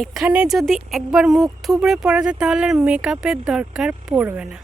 এখানে যদি একবার মুখ থুবড়ে পড়া যায়, তাহলে মেকআপের দরকার পড়বে না।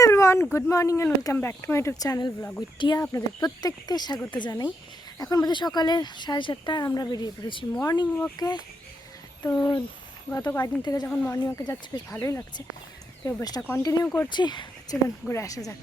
Everyone good morning and welcome back to my YouTube channel vlog with Tia আপনাদের প্রত্যেককে স্বাগত জানাই। এখন বাজে সকালে সাড়ে চারটায় আমরা বেরিয়ে পড়েছি মর্নিং ওয়াকে তো গত কয়েকদিন থেকে যখন মর্নিং ওয়াকে যাচ্ছি, বেশ ভালোই লাগছে। তো অভ্যাসটা কন্টিনিউ করছি। চলুন ঘুরে আসা যাক।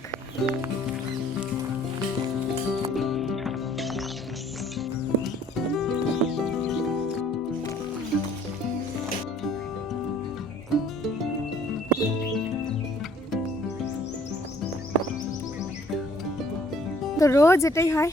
তো রোজ এটাই হয়,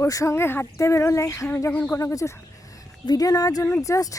ওর সঙ্গে হাঁটতে বেরোলে আমি যখন কোনো কিছু ভিডিও নেওয়ার জন্য জাস্ট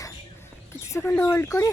কিছু সেকেন্ড হোল্ড করি,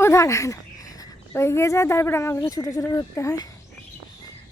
ও দাঁড়ায় না। ও এগিয়ে যায়, তারপর আমাকে ছুটে ছুটে ধরতে হয়।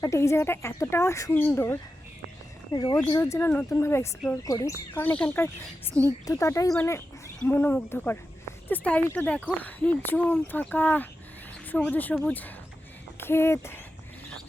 বাট এই জায়গাটা এতটা সুন্দর, রোজ রোজ যেন নতুনভাবে এক্সপ্লোর করি, কারণ এখানকার স্নিগ্ধতাটাই মানে মনোমুগ্ধকর। জাস্ট চারিদিকটা দেখো, নির্ঝুম, ফাঁকা, সবুজে সবুজ, ক্ষেত,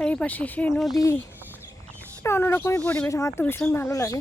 এই পাশে সেই নদী। একটা অন্যরকমই পরিবেশ। আমার তো ভীষণ ভালো লাগে।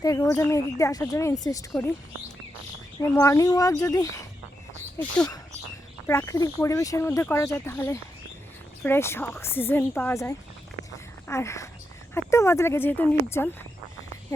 তাই রোজ আমি এদিক দিয়ে আসার জন্য ইনসিস্ট করি। মানে মর্নিং ওয়াক যদি একটু প্রাকৃতিক পরিবেশের মধ্যে করা যায়, তাহলে ফ্রেশ অক্সিজেন পাওয়া যায়। আর হাঁটতেও মজা লাগে, যেহেতু নির্জন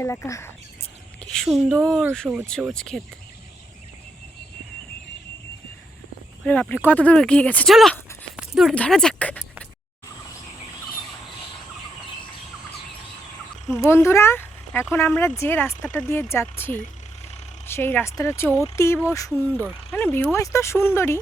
এলাকা। কি সুন্দর সবুজ সবুজ ক্ষেত। বাপরে, কত দূর গিয়ে গেছে। চলো, দূরে ধরা যাক। বন্ধুরা, এখন আমরা যে রাস্তাটা দিয়ে যাচ্ছি, সেই রাস্তাটা হচ্ছে অতীব সুন্দর। মানে ভিউ ওয়াইজ তো সুন্দরই,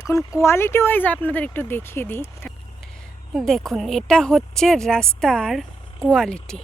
এখন কোয়ালিটি ওয়াইজ আপনাদের একটু দেখিয়ে দিই। দেখুন, এটা হচ্ছে রাস্তার কোয়ালিটি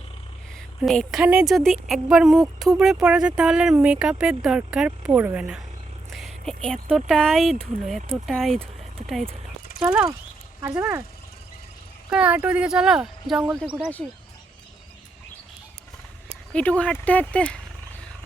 মানে এখানে যদি একবার মুখ থুবড়ে পড়া যায়, তাহলে আর মেকআপের দরকার পড়বে না। এতটাই ধুলো এতটাই ধুলো এতটাই ধুলো। চলো, আর যাবে না? আর ওদিকে চলো? জঙ্গল থেকে ঘুরে আসি? এইটুকু হাঁটতে হাঁটতে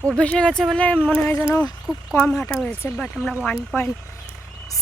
অভ্যেস হয়ে গেছে বলে মনে হয় যেন খুব কম হাঁটা হয়েছে বাট আমরা ওয়ান পয়েন্ট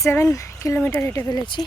সেভেন কিলোমিটার হেঁটে ফেলেছি।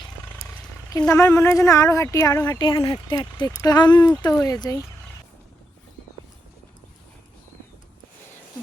কিন্তু আমার মনে হয় যেন আরও হাঁটি আরও হাঁটি হান হাঁটতে হাঁটতে ক্লান্ত হয়ে যাই।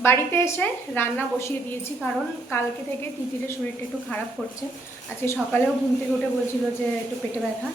বাড়িতে এসে রান্না বসিয়ে দিয়েছি, কারণ কালকে থেকে তিতিরের শরীরটা একটু খারাপ করছে। আজকে সকালেও ঘুম থেকে উঠে বলছিল যে একটু পেটে ব্যথা।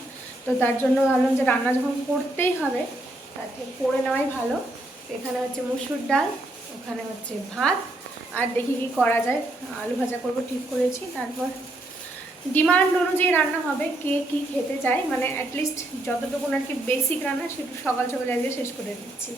তো তার জন্য ভাবলাম যে রান্না যখন করতেই হবে তাকে করে নেওয়াই ভালো। এখানে হচ্ছে মুসুর ডাল, ওখানে হচ্ছে ভাত। আর দেখি কি করা যায়। আলু ভাজা করব, ঠিক করেছি। তারপর ডিমান্ড অনুযায়ী রান্না হবে, কে কি খেতে চায়। মানে অ্যাটলিস্ট যতটুকু আর কি বেসিক রান্না, সেটু সকাল সকাল আজকে শেষ করে দিচ্ছি।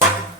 Bye.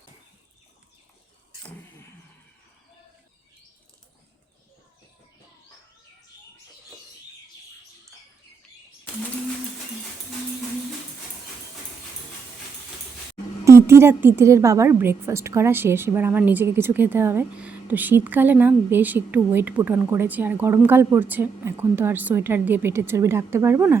তিতির আর তিতিরের বাবার ব্রেকফাস্ট করা শেষ। এবার আমার নিজেকে কিছু খেতে হবে। তো শীতকালে না, বেশ একটু ওয়েট পুটন করেছি। আর গরমকাল পড়ছে, এখন তো আর সোয়েটার দিয়ে পেটের চর্বি ঢাকতে পারব না।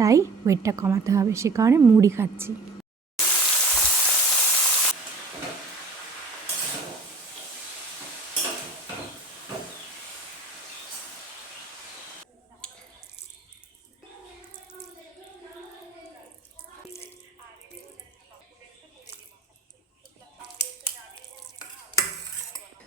তাই ওয়েটটা কমাতে হবে। সে কারণে মুড়ি খাচ্ছি।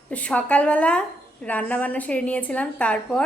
তো সকালবেলা রান্না বান্না সেরে নিয়েছিলাম, তারপর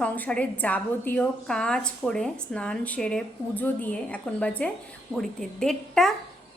সংসারের যাবতীয় কাজ করে স্নান সেরে পুজো দিয়ে এখন বাজে ঘড়িতে দেড়টা।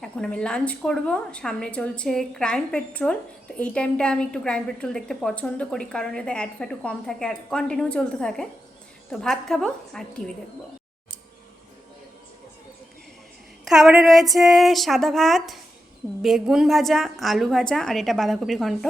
এখন আমি লাঞ্চ করব। সামনে চলছে ক্রাইম পেট্রোল। তো এই টাইমটা আমি একটু ক্রাইম পেট্রোল দেখতে পছন্দ করি, কারণ এতে অ্যাড ফ্যাটও কম থাকে আর কন্টিনিউ চলতে থাকে। তো ভাত খাব আর টিভি দেখব। খাবারে রয়েছে সাদা ভাত, বেগুন ভাজা, আলু ভাজা আর এটা বাঁধাকপির ঘন্ট।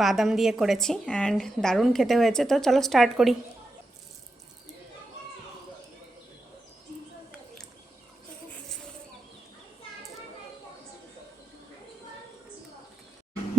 বাদাম দিয়ে করেছি অ্যান্ড দারুণ খেতে হয়েছে, তো চলো স্টার্ট করি।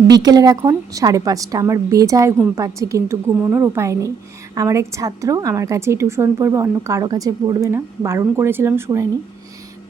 বিকেলের এখন সাড়ে পাঁচটা, আমার বেজায় ঘুম পাচ্ছে কিন্তু ঘুমোনোর উপায় নেই। আমার এক ছাত্র আমার কাছেই টিউশন পড়বে, অন্য কারও কাছে পড়বে না, বারণ করেছিলাম শোনেনি।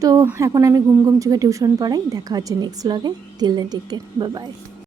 তো এখন আমি ঘুম ঘুম চোখে টিউশন পড়াই, দেখা হচ্ছে নেক্সট লগে টিল দেন টেক বাই